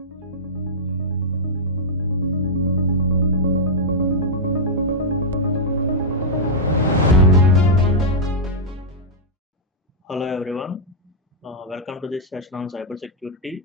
Hello everyone, uh, welcome to this session on cybersecurity.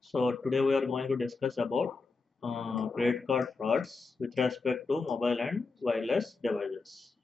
So today we are going to discuss about uh, credit card frauds with respect to mobile and wireless devices.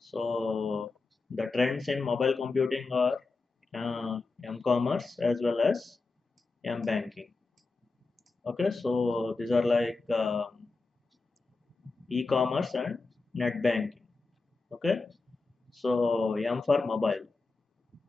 So the trends in mobile computing are uh, m-commerce as well as m-banking. Okay, so these are like um, e-commerce and net banking. Okay, so M for mobile.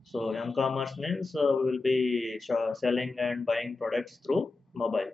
So m-commerce means uh, we will be selling and buying products through mobile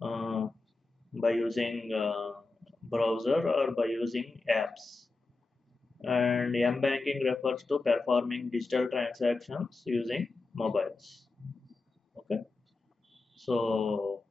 uh, by using uh, browser or by using apps. And m-banking refers to performing digital transactions using mobiles. So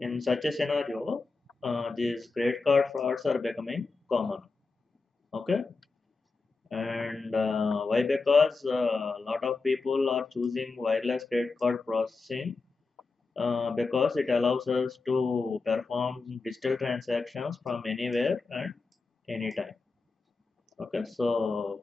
in such a scenario, uh, these credit card frauds are becoming common. Okay and uh, why because a lot of people are choosing wireless credit card processing uh, because it allows us to perform digital transactions from anywhere and anytime okay so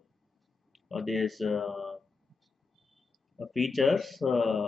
uh, these uh, features uh,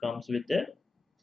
comes with a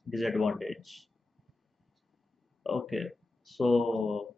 disadvantage. Okay so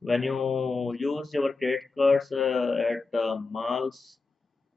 when you use your credit cards uh, at uh, malls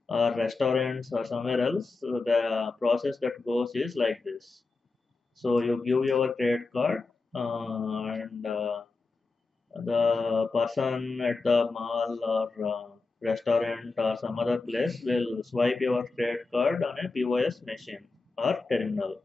or restaurants or somewhere else uh, the process that goes is like this. So you give your credit card uh, and uh, the person at the mall or uh, restaurant or some other place will swipe your credit card on a pos machine or terminal.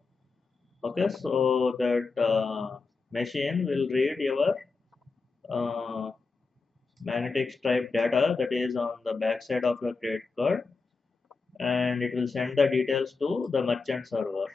Okay so that uh, machine will read your uh, magnetic stripe data that is on the back side of your credit card and it will send the details to the merchant server.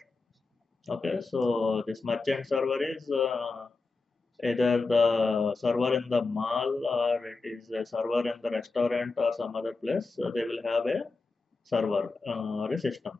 Okay so this merchant server is uh, either the server in the mall or it is a server in the restaurant or some other place so they will have a server uh, or a system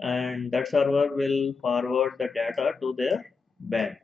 and that server will forward the data to their bank.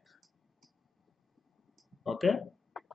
Okay?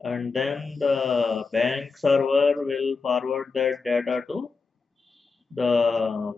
And then the bank server will forward that data to the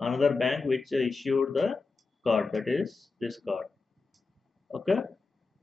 another bank which issued the card that is this card. Okay?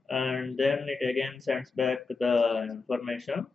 And then it again sends back the information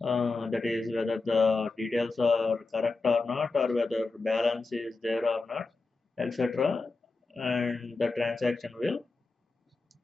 uh, that is whether the details are correct or not or whether balance is there or not etc and the transaction will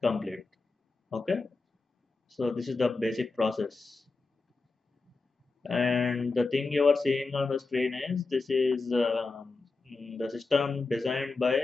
complete. Okay? So this is the basic process. And the thing you are seeing on the screen is this is um, the system designed by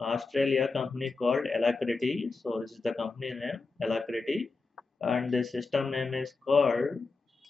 australia company called alacrity. So this is the company name alacrity. And the system name is called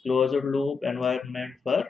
closed loop environment for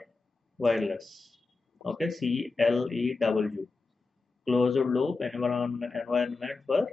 wireless. Okay c l e w. Closed loop environment environment for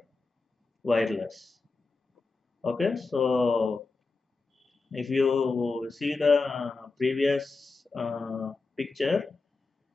wireless. Okay so if you see the previous uh, picture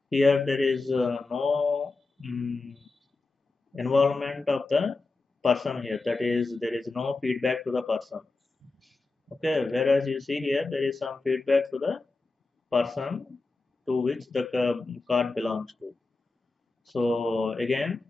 here there is uh, no um, involvement of the person here. That is there is no feedback to the person okay whereas you see here there is some feedback to the person to which the card belongs to. So again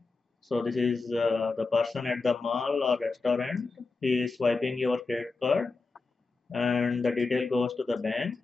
so this is uh, the person at the mall or restaurant he is swiping your credit card and the detail goes to the bank.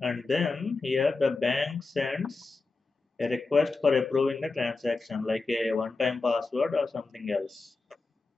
And then here the bank sends a request for approving the transaction like a one time password or something else.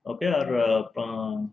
Okay or uh,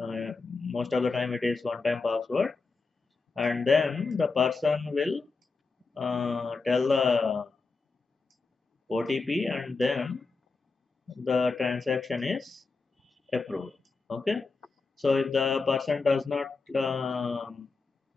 uh, most of the time it is one time password. And then the person will uh, tell the OTP and then the transaction is approved. Okay? So if the person does not um,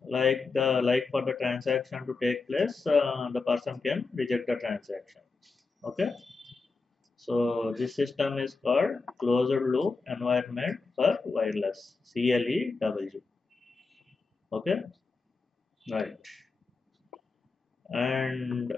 like the like for the transaction to take place uh, the person can reject the transaction. Okay so this system is called closed loop environment for wireless CLEW okay right and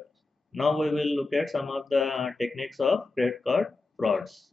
now we will look at some of the techniques of credit card frauds.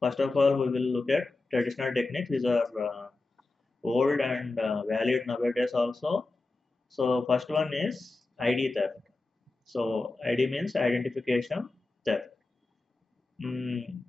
First of all, we will look at traditional techniques. These are uh, old and uh, valid nowadays also. So first one is ID theft. So ID means identification theft. Mm,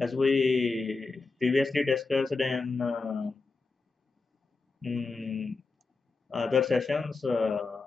as we previously discussed in uh, mm, other sessions, uh,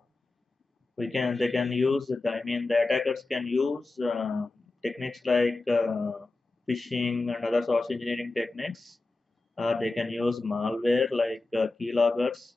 we can they can use I mean the attackers can use uh, techniques like uh, phishing and other social engineering techniques. Uh, they can use malware like uh, keyloggers,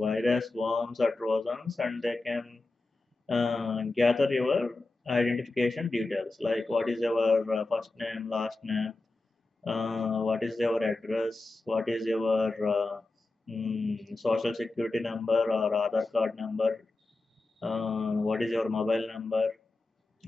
virus, worms, or trojans, and they can gather your identification details like what is your uh, first name, last name, uh, what is your address, what is your uh, mm, social security number or Aadhaar card number, uh, what is your mobile number.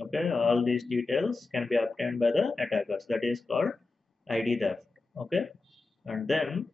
Okay, all these details can be obtained by the attackers. That is called ID theft. Okay, and then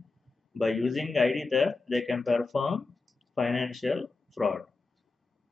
by using ID theft, they can perform financial fraud.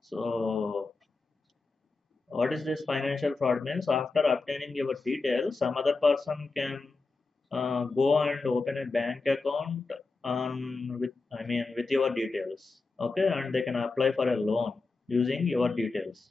So what is this financial fraud means? After obtaining your details some other person can uh, go and open a bank account with i mean with your details okay? And they can apply for a loan using your details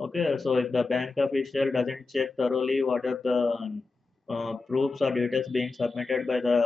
okay? So if the bank official doesn't check thoroughly what are the uh, proofs or details being submitted by the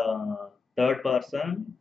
third person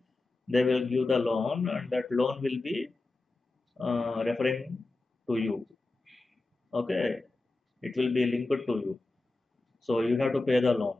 they will give the loan and that loan will be uh, referring to you okay. It will be linked to you. So you have to pay the loan.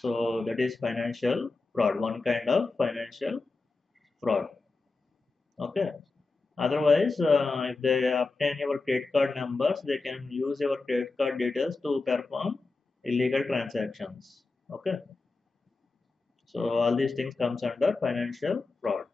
So that is financial fraud. One kind of financial fraud. Okay. Otherwise uh, if they obtain your credit card numbers they can use your credit card details to perform illegal transactions. Okay. So all these things comes under financial fraud.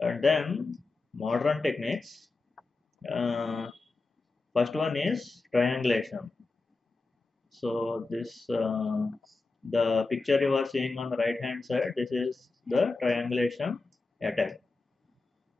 And then modern techniques uh, first one is triangulation. So this uh, the picture you are seeing on the right hand side this is the triangulation attack.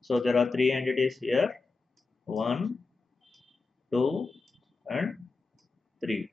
So there are three entities here. One two and three.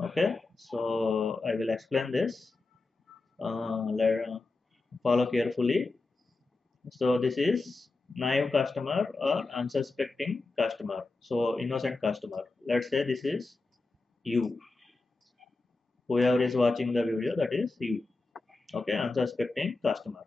Okay? So i will explain this. Uh, uh, follow carefully. So this is naive customer or unsuspecting customer. So innocent customer. Let's say this is you. Whoever is watching the video that is you. Okay unsuspecting customer.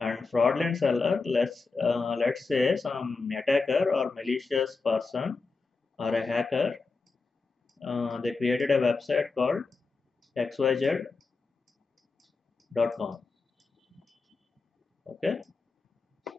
And fraudulent seller let's uh, let's say some attacker or malicious person or a hacker uh, they created a website called xyz.com okay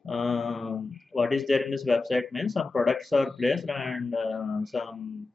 um, what is there in this website means some products are placed and uh, some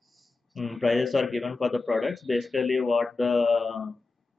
um, prices are given for the products. Basically what the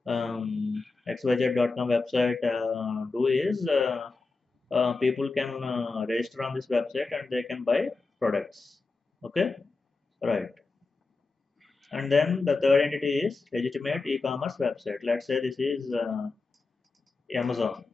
um, xyz.com website uh, do is uh, uh, people can uh, register on this website and they can buy products. Okay? Right. And then the third entity is legitimate e-commerce website. Let's say this is uh, amazon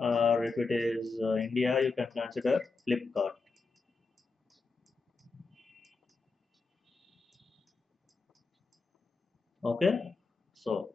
or if it is uh, India, you can consider Flipkart. Okay, so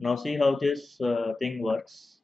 now see how this uh, thing works.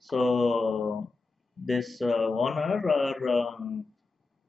So this uh, owner or um,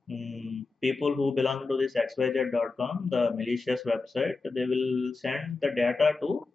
mm, people who belong to this xyz.com, the malicious website, they will send the data to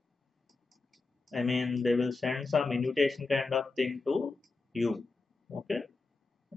I mean, they will send some invitation kind of thing to you, okay,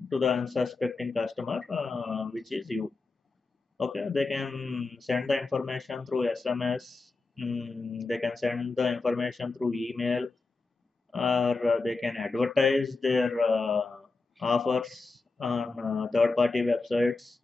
to the unsuspecting customer, uh, which is you. Okay, they can send the information through SMS, mm, they can send the information through email, or uh, they can advertise their uh, offers on uh, third party websites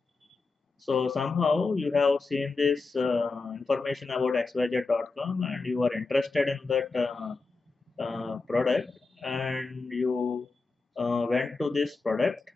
so somehow you have seen this uh, information about xyz.com and you are interested in that uh, uh, product and you uh, went to this product.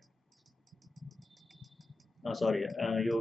Uh, sorry you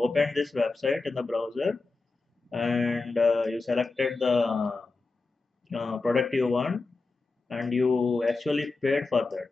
opened this website in the browser and you selected the product you want and you actually paid for that.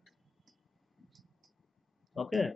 Okay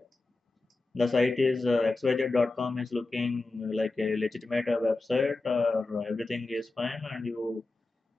the site is uh, xyz.com is looking like a legitimate uh, website or everything is fine and you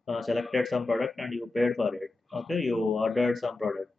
uh, selected some product and you paid for it. Okay you ordered some product.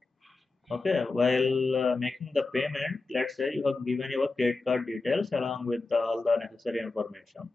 Okay while uh, making the payment let's say you have given your credit card details along with all the necessary information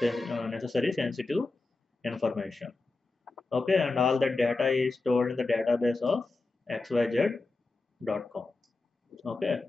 sen- uh, necessary sensitive information. Okay and all that data is stored in the database of xyz.com okay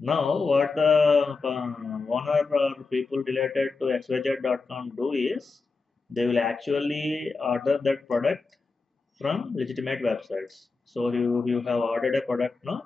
now what the uh, owner or people related to xyz.com do is they will actually order that product from legitimate websites. So you you have ordered a product now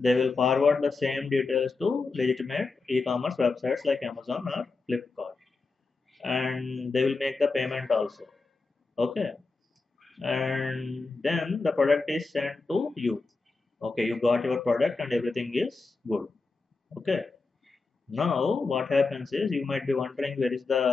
they will forward the same details to legitimate e-commerce websites like amazon or flipkart. And they will make the payment also. Okay? And then the product is sent to you okay you got your product and everything is good. Okay. Now what happens is you might be wondering where is the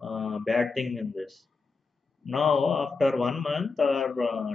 uh, bad thing in this? Now after one month or uh,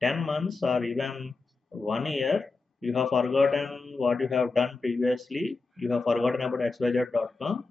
10 months or even one year you have forgotten what you have done previously. You have forgotten about xyz.com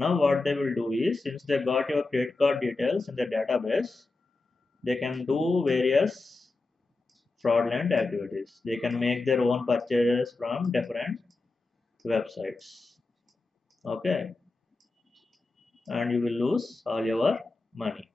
now what they will do is since they got your credit card details in the database they can do various fraudulent activities. They can make their own purchases from different websites. Okay. And you will lose all your money.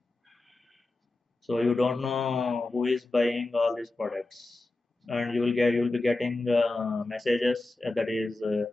So you don't know who is buying all these products. And you will get you will be getting uh, messages uh, that is uh,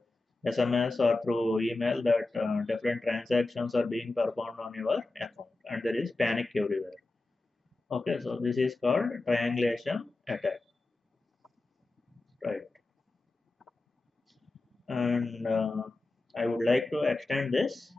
sms or through email that uh, different transactions are being performed on your account. And there is panic everywhere okay so this is called triangulation attack. Right. And uh, i would like to extend this.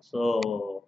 So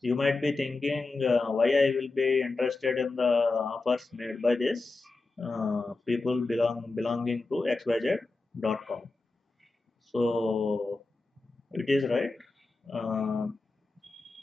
you might be thinking uh, why i will be interested in the offers made by this? Uh, people belong belonging to xyz.com so it is right. Uh,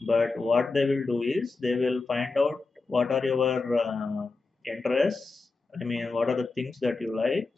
but what they will do is they will find out what are your uh, interests? I mean what are the things that you like?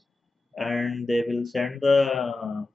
And they will send the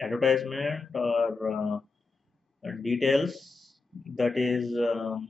advertisement or uh, details that is um,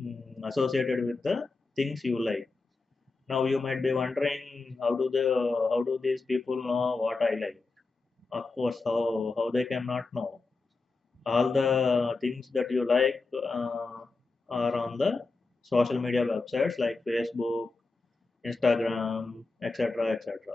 mm, associated with the things you like. Now you might be wondering how do the how do these people know what i like? Of course how how they cannot know. All the things that you like uh, are on the social media websites like facebook instagram etc etc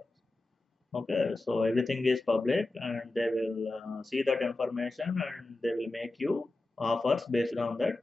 okay so everything is public and they will uh, see that information and they will make you offers based on that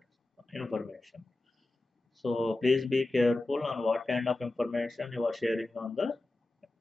information. So please be careful on what kind of information you are sharing on the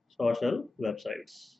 social websites.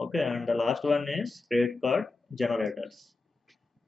Okay and the last one is credit card generators.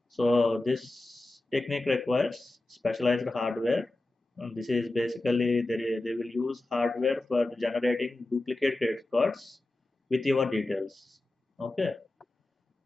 So this technique requires specialized hardware. And this is basically they, they will use hardware for generating duplicate credit cards with your details. Okay?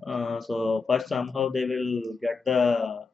Uh, so first somehow they will get the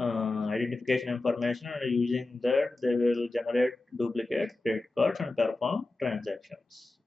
uh, identification information and using that they will generate duplicate credit cards and perform transactions.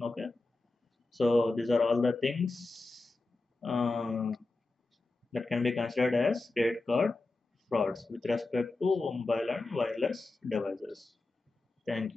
Okay? So these are all the things uh, that can be considered as credit card frauds with respect to mobile and wireless devices. Thank you